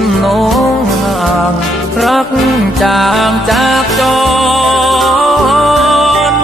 นโนงห่างรักจางจากจร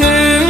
ถึง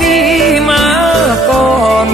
พี่มาก่อน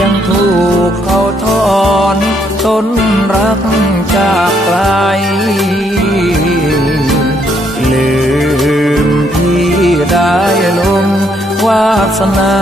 ยังถูกเขาทอนต้นรักจากไกลลืมที่ได้ลงวาสนา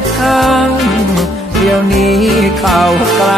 บข้างเดี๋ยวนี้เข้าไกล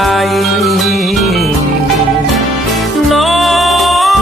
น้อ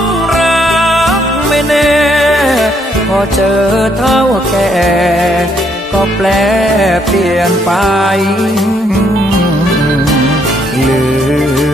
งรักไม่แน่ พอเจอเท่าแก่ ก็แปลเปลี่ยนไป ลื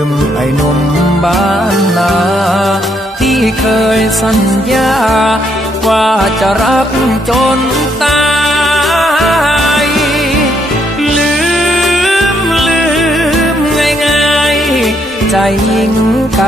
มไอ้นุ่มบ้านนาที่เคยสัญญา ว่าจะรักจน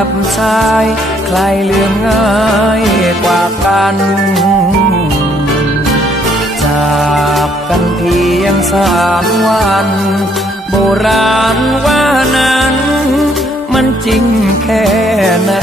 กับชาย ใครเลืองง่ายกว่ากัน จากกันเพียงสามวัน โบราณว่านั้น มันจริงแค่ไหน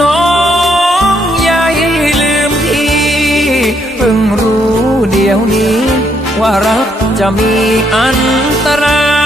น้องใหญ่ลืมพี่เพิ่งรู้เดี๋ยวนี้ ว่ารักจะมีอันตราย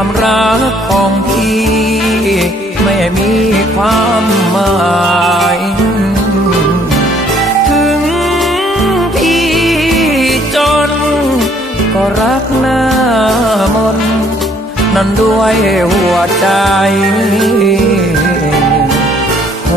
ความรักของพี่ ไม่มีความหมาย ถึงพี่จน ก็รักหน้ามนั่นด้วยหัวใจโห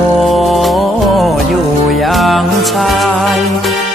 อยู่อย่างชาย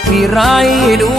ที่ไรดู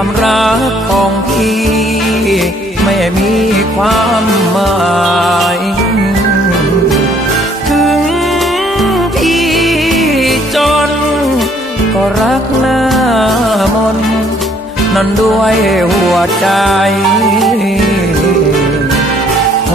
ความรักของพี่ ไม่มีความหมาย ถึงพี่จน ก็รักหน้ามนนั่นด้วยหัวใจโห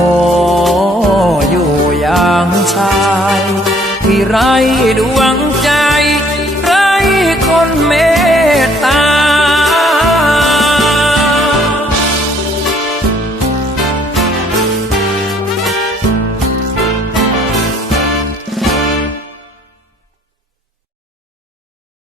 อยู่อย่างชาย ที่ไรดวง